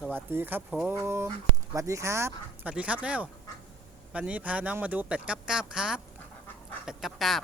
สวัสดีครับผมสวัสดีครับ สวัสดีครับเร็ววันนี้พาน้องมาดูเป็ดกับกาบครับ เป็ดกับกาบ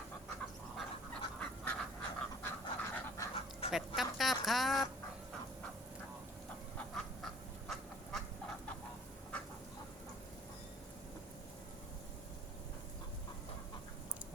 เป็ดกับกาบครับ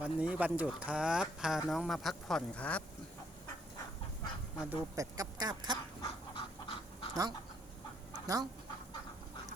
วันนี้วันหยุดครับ พาน้องมาพักผ่อนครับ มาดูเป็ดกับกาบครับ น้อง น้อง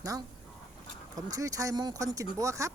น้อง ผมชื่อชัยมงคลกลิ่นบัวครับ